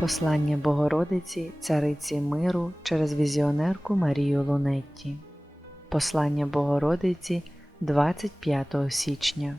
Послання Богородиці, Цариці Миру через візіонерку Марію Лунетті. Послання Богородиці 25 січня.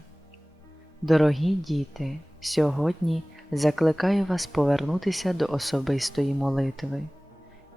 Дорогі діти, сьогодні закликаю вас повернутися до особистої молитви.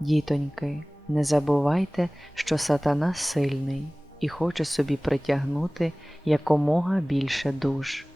Дітоньки, не забувайте, що сатана сильний і хоче собі притягнути якомога більше душ.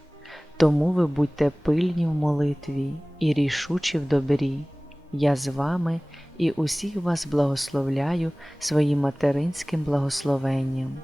Тому ви будьте пильні в молитві і рішучі в добрі. Я з вами і усіх вас благословляю своїм материнським благословенням.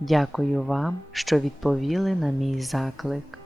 Дякую вам, що відповіли на мій заклик.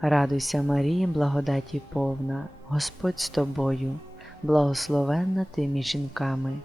Радуйся, Марія, благодаті повна, Господь з тобою, благословенна ти між жінками,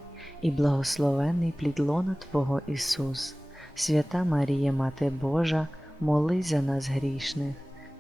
і благословенний плід лона Твого Ісус, свята Марія, Мати Божа, молись за нас грішних,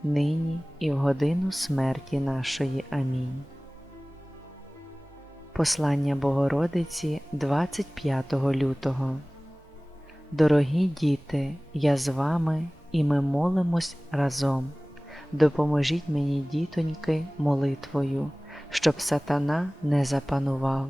нині і в годину смерті нашої. Амінь. Послання Богородиці 25 лютого Дорогі діти, я з вами і ми молимось разом. Допоможіть мені, дітоньки, молитвою, щоб сатана не запанував.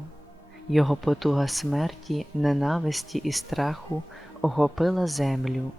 Його потуга смерті, ненависті і страху охопила землю.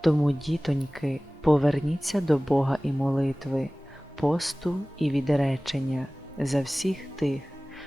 Тому, дітоньки, поверніться до Бога і молитви, посту і відречення за всіх тих,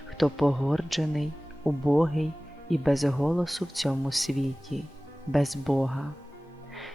хто погорджений, убогий і без голосу в цьому світі, без Бога.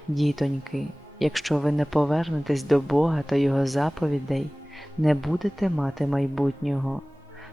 Дітоньки, якщо ви не повернетесь до Бога та Його заповідей, не будете мати майбутнього,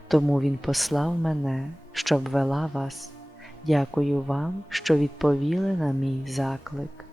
тому Він послав мене, щоб вела вас. Дякую вам, що відповіли на мій заклик.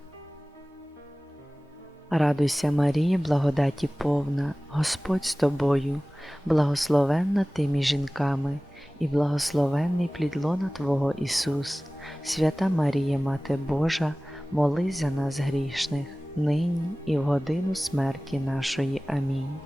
Радуйся, Марія, благодаті повна, Господь з тобою, благословенна ти між жінками, і благословенний плід лона Твого Ісус, свята Марія, Мати Божа, молись за нас грішних, нині і в годину смерті нашої. Амінь.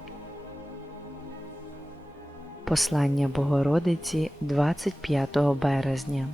Послання Богородиці 25 березня.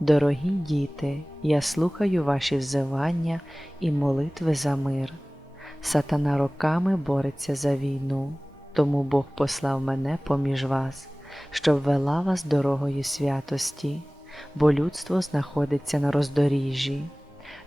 Дорогі діти, я слухаю ваші взивання і молитви за мир. Сатана роками бореться за війну, тому Бог послав мене поміж вас, щоб вела вас дорогою святості, бо людство знаходиться на роздоріжжі.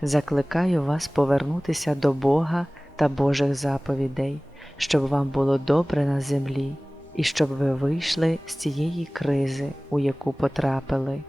Закликаю вас повернутися до Бога та Божих заповідей, щоб вам було добре на землі, і щоб ви вийшли з цієї кризи, у яку потрапили,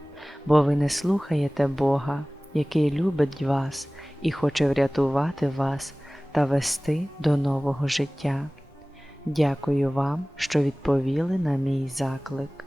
бо ви не слухаєте Бога, який любить вас і хоче врятувати вас та вести до нового життя. Дякую вам, що відповіли на мій заклик.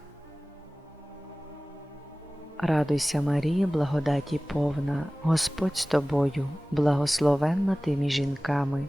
Радуйся, Марія, благодаті повна, Господь з тобою, благословенна ти між жінками,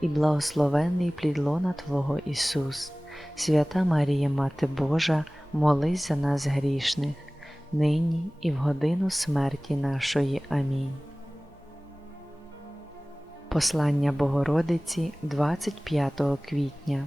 і благословенний плід лона Твого Ісус, свята Марія, Мати Божа, молись за нас грішних, нині і в годину смерті нашої. Амінь. Послання Богородиці 25 квітня.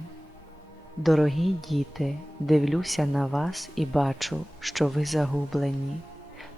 Дорогі діти, дивлюся на вас і бачу, що ви загублені,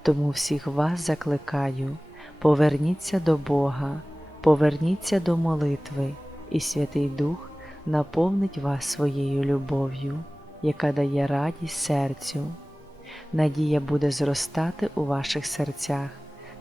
тому всіх вас закликаю, поверніться до Бога, поверніться до молитви, і Святий Дух наповнить вас своєю любов'ю, яка дає радість серцю. Надія буде зростати у ваших серцях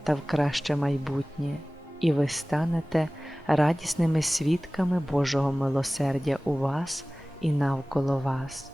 та в краще майбутнє і ви станете радісними свідками Божого милосердя у вас і навколо вас.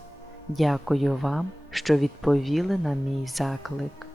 Дякую вам, що відповіли на мій заклик.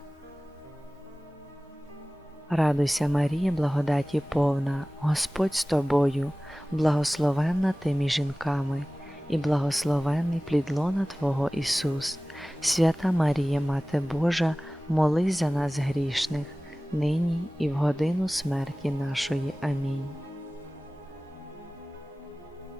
Радуйся, Марія, благодаті повна, Господь з тобою, благословенна ти між жінками, і благословенний плід лона Твого Ісус, свята Марія, Мати Божа, молись за нас грішних нині і в годину смерті нашої. Амінь.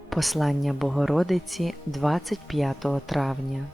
Послання Богородиці 25 травня.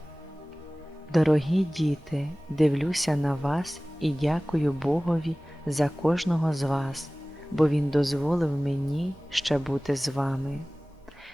Дорогі діти, дивлюся на вас і дякую Богові за кожного з вас, бо Він дозволив мені ще бути з вами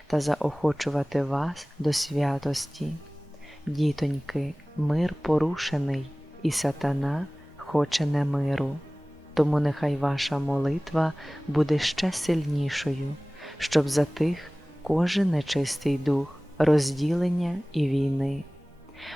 та заохочувати вас до святості. Дітоньки, мир порушений, і сатана хоче не миру тому нехай ваша молитва буде ще сильнішою, щоб затих кожен нечистий дух, розділення і війни.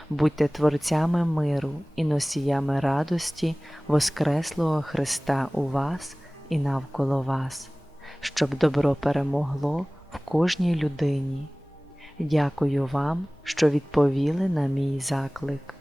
Будьте творцями миру і носіями радості Воскреслого Христа у вас і навколо вас, щоб добро перемогло в кожній людині. Дякую вам, що відповіли на мій заклик.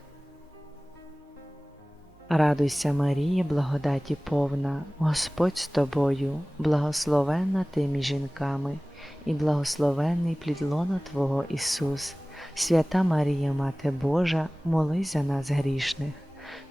Радуйся, Марія, благодаті повна, Господь з тобою, благословенна ти між жінками, і благословенний плід лона Твого Ісус. Свята Марія, Мати Божа, молись за нас грішних,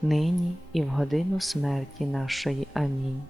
нині і в годину смерті нашої. Амінь.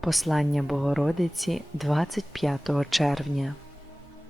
Послання Богородиці 25 червня.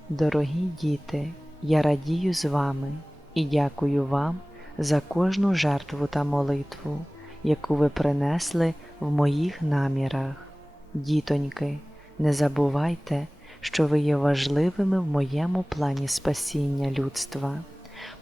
Дорогі діти, я радію з вами і дякую вам за кожну жертву та молитву, яку ви принесли в моїх намірах. Дітоньки, не забувайте, що ви є важливими в моєму плані спасіння людства.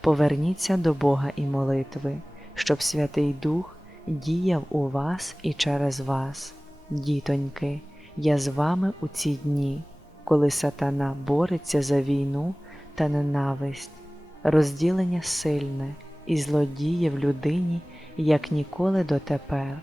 Поверніться до Бога і молитви, щоб Святий Дух діяв у вас і через вас. Дітоньки, я з вами у ці дні, коли сатана бореться за війну та ненависть, розділення сильне і злодіє в людині, як ніколи дотепер.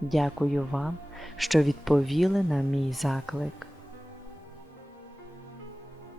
Дякую вам, що відповіли на мій заклик.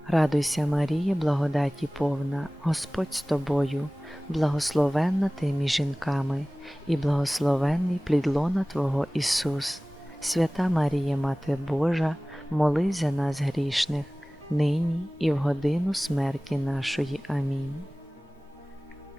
Радуйся, Марія, благодаті повна, Господь з тобою, благословенна ти між жінками, і благословенний плід лона Твого Ісус. Свята Марія, Мати Божа, молись за нас грішних, нині і в годину смерті нашої. Амінь.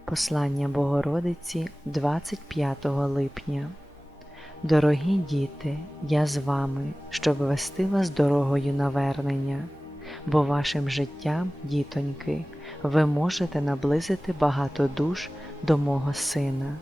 Послання Богородиці 25 липня. Дорогі діти, я з вами, щоб вести вас дорогою навернення, бо вашим життям, дітоньки, ви можете наблизити багато душ до мого Сина.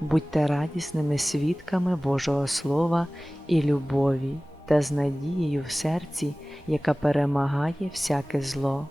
Будьте радісними свідками Божого Слова і любові та з надією в серці, яка перемагає всяке зло.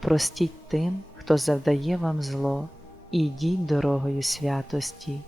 Простіть тим, хто завдає вам зло, і йдіть дорогою святості.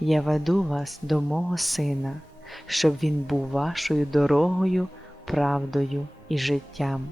Я веду вас до мого Сина, щоб Він був вашою дорогою, правдою і життям.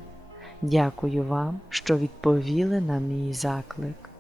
Дякую вам, що відповіли на мій заклик.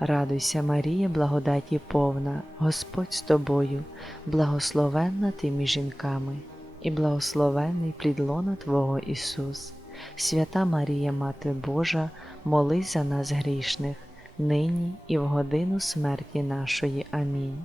Радуйся, Марія, благодаті повна, Господь з тобою, благословенна ти між жінками, і благословенний плід Твого Ісус. Свята Марія, Мати Божа, молись за нас грішних, нині і в годину смерті нашої. Амінь.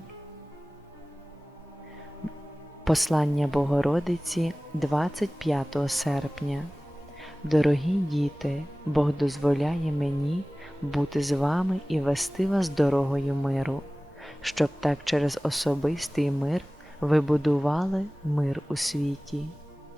Послання Богородиці 25 серпня. Дорогі діти, Бог дозволяє мені бути з вами і вести вас дорогою миру, щоб так через особистий мир ви будували мир у світі.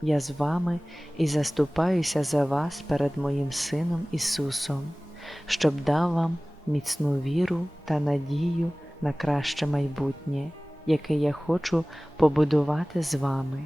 Я з вами і заступаюся за вас перед моїм Сином Ісусом, щоб дав вам міцну віру та надію на краще майбутнє, яке я хочу побудувати з вами.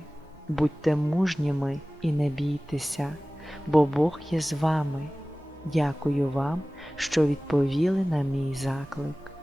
Будьте мужніми і не бійтеся, бо Бог є з вами. Дякую вам, що відповіли на мій заклик.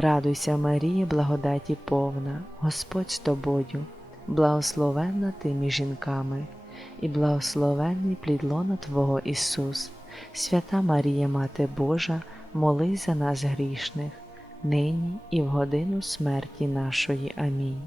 Радуйся, Марія, благодаті повна, Господь з тобою, благословенна ти між жінками, і благословенний плід лона Твого Ісус, свята Марія, Мати Божа, молись за нас грішних, нині і в годину смерті нашої. Амінь.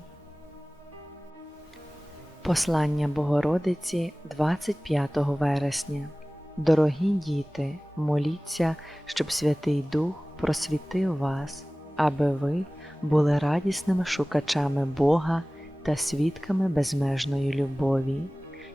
Послання Богородиці 25 вересня. Дорогі діти, моліться, щоб Святий Дух просвітив вас, аби ви були радісними шукачами Бога та свідками безмежної любові.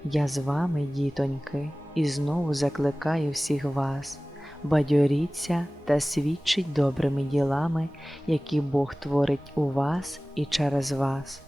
Я з вами, дітоньки, і знову закликаю всіх вас, бадьоріться та свідчить добрими ділами, які Бог творить у вас і через вас.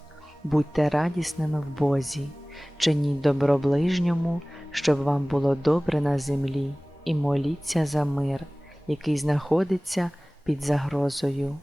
Будьте радісними в Бозі, чиніть добро ближньому, щоб вам було добре на землі, і моліться за мир, який знаходиться під загрозою,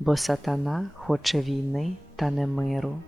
бо сатана хоче війни та не миру.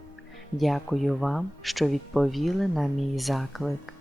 Дякую вам, що відповіли на мій заклик.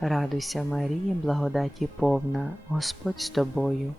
Радуйся, Марія, благодаті повна, Господь з тобою,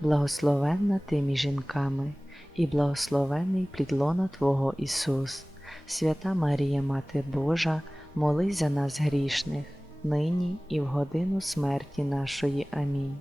благословенна ти між жінками, і благословенний плід лона Твого Ісус. Свята Марія, Мати Божа, молись за нас грішних, нині і в годину смерті нашої. Амінь.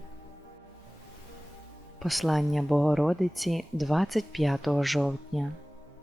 Послання Богородиці 25 жовтня.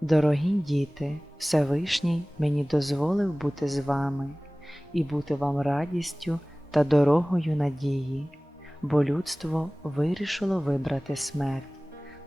Дорогі діти, Всевишній мені дозволив бути з вами і бути вам радістю та дорогою надії, бо людство вирішило вибрати смерть,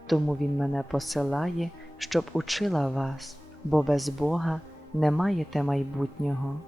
тому Він мене посилає, щоб учила вас, бо без Бога не маєте майбутнього.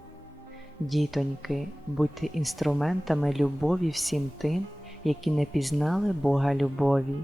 Дітоньки, будьте інструментами любові всім тим, які не пізнали Бога любові,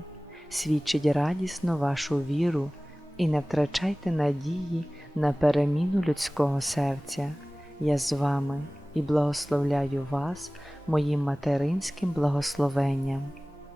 свідчить радісно вашу віру і не втрачайте надії на переміну людського серця. Я з вами і благословляю вас моїм материнським благословенням.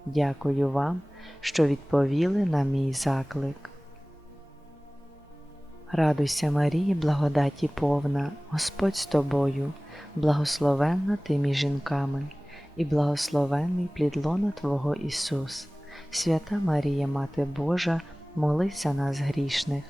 Дякую вам, що відповіли на мій заклик. Радуйся, Марії, благодаті повна, Господь з тобою, благословенна ти між жінками, і благословенний плід лона Твого Ісус. Свята Марія, Мати Божа, молись за нас грішних,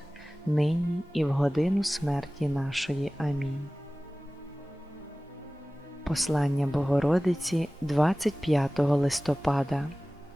нині і в годину смерті нашої. Амінь. Послання Богородиці 25 листопада.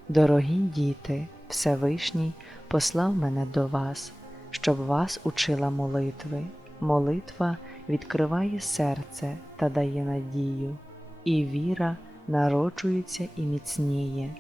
Дорогі діти, Всевишній послав мене до вас, щоб вас учила молитви. Молитва відкриває серце та дає надію, і віра народжується і міцніє.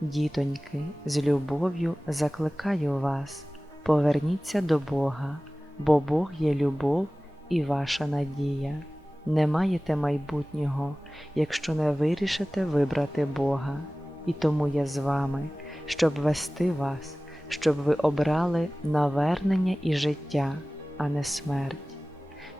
Дітоньки, з любов'ю закликаю вас, поверніться до Бога, бо Бог є любов і ваша надія. Не маєте майбутнього, якщо не вирішите вибрати Бога, і тому я з вами, щоб вести вас, щоб ви обрали навернення і життя, а не смерть.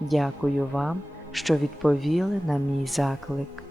Дякую вам, що відповіли на мій заклик.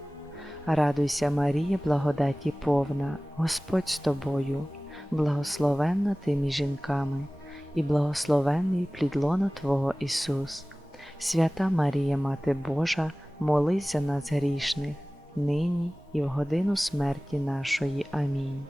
Радуйся, Марія, благодаті повна, Господь з тобою, благословенна ти між жінками, і благословенний плід лона Твого Ісус. Свята Марія, Мати Божа, молись за нас грішних, нині і в годину смерті нашої. Амінь.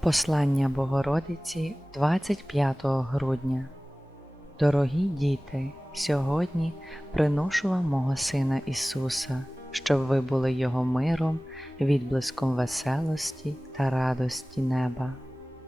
Послання Богородиці 25 грудня. Дорогі діти, сьогодні приношу вам мого Сина Ісуса, щоб ви були Його миром, відблиском веселості та радості неба.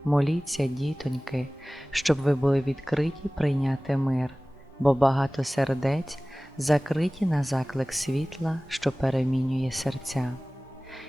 Моліться, дітоньки, щоб ви були відкриті прийняти мир, бо багато сердець закриті на заклик світла, що перемінює серця.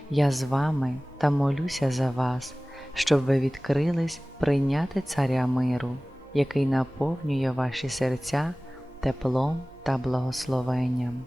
Я з вами та молюся за вас, щоб ви відкрились прийняти Царя миру, який наповнює ваші серця теплом та благословенням.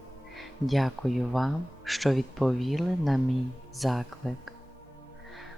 Дякую вам, що відповіли на мій заклик.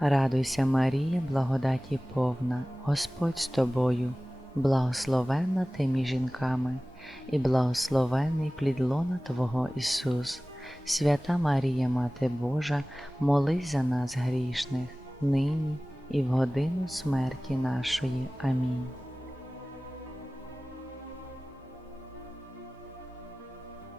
Радуйся, Марія, благодаті повна, Господь з тобою, благословенна ти між жінками, і благословений плід лона Твого Ісус. Свята Марія, Мати Божа, молись за нас грішних, нині і в годину смерті нашої. Амінь.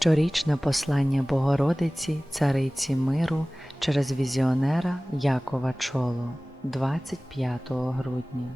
Щорічне послання Богородиці, Цариці Миру через візіонера Якова Чоло 25 грудня.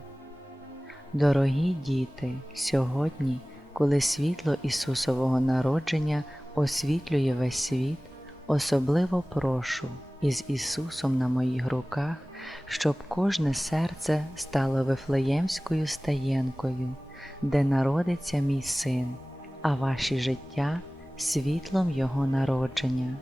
Дорогі діти, сьогодні, коли світло Ісусового народження освітлює весь світ, особливо прошу із Ісусом на моїх руках, щоб кожне серце стало вифлеємською стаєнкою, де народиться мій син, а ваші життя світлом Його народження.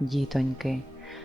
Дітоньки,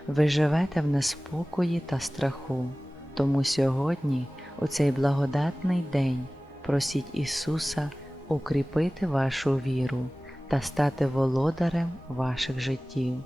ви живете в неспокої та страху, тому сьогодні, у цей благодатний день, просіть Ісуса укріпити вашу віру та стати володарем ваших життів.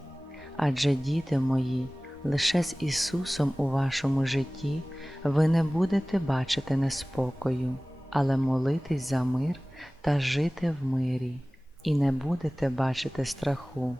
Адже, діти мої, лише з Ісусом у вашому житті ви не будете бачити неспокою, але молитись за мир та жити в мирі і не будете бачити страху,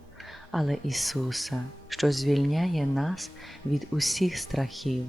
але Ісуса, що звільняє нас від усіх страхів.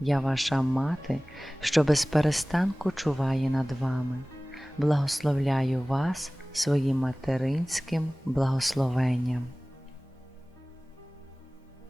Я ваша мати, що без перестанку чуває над вами, благословляю вас своїм материнським благословенням.